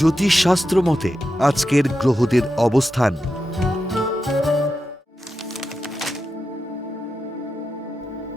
জ্যোতিষশাস্ত্র মতে আজকের গ্রহদের অবস্থান।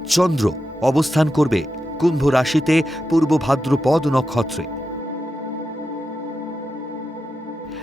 চন্দ্র অবস্থান করবে কুম্ভ রাশিতে পূর্ব ভাদ্রপদ নক্ষত্রে।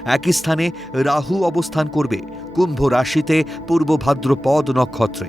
একই স্থানে রাহু অবস্থান করবে কুম্ভ রাশিতে পূর্ব ভাদ্রপদ নক্ষত্রে।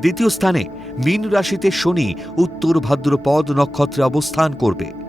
দ্বিতীয় স্থানে মীন রাশিতে শনি উত্তর ভাদ্রপদ নক্ষত্রে অবস্থান করবে।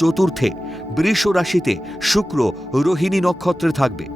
চতুর্থে বৃষ রাশিতে শুক্র রোহিণী নক্ষত্রে থাকবে।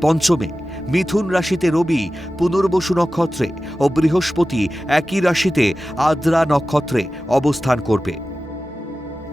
পঞ্চমে মিথুন রাশিতে রবি, পুনর্বসু নক্ষত্রে ও বৃহস্পতি একই রাশিতে আদ্রা নক্ষত্রে অবস্থান করবে।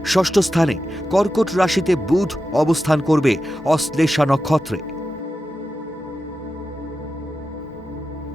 ষষ্ঠ স্থানে কর্কট রাশিতে বুধ অবস্থান করবে অশ্লেষা নক্ষত্রে।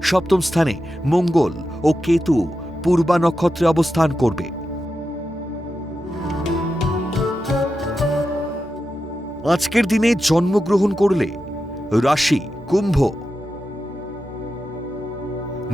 সপ্তম স্থানে মঙ্গল ও কেতু পূর্বা নক্ষত্রে অবস্থান করবে। আজকের দিনে জন্মগ্রহণ করলে রাশি কুম্ভ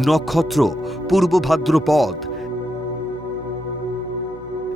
নক্ষত্র পূর্ব ভাদ্রপদ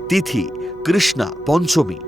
তিথি কৃষ্ণা পঞ্চমী।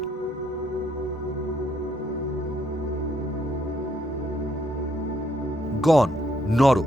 গণ নর